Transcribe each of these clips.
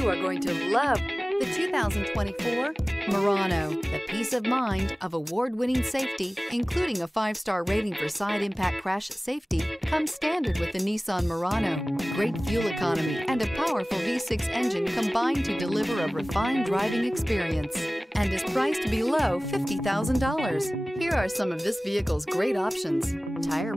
going to love the 2024 Murano. The peace of mind of award-winning safety, including a five-star rating for side impact crash safety, comes standard with the Nissan Murano. Great fuel economy and a powerful V6 engine combine to deliver a refined driving experience and is priced below $50,000. Here are some of this vehicle's great options. Tire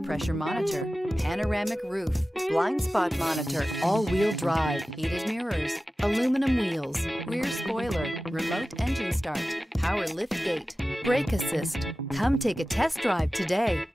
pressure monitor, panoramic roof, blind spot monitor, all-wheel drive, heated mirrors, aluminum wheels, rear spoiler, remote engine start, power lift gate, brake assist. Come take a test drive today.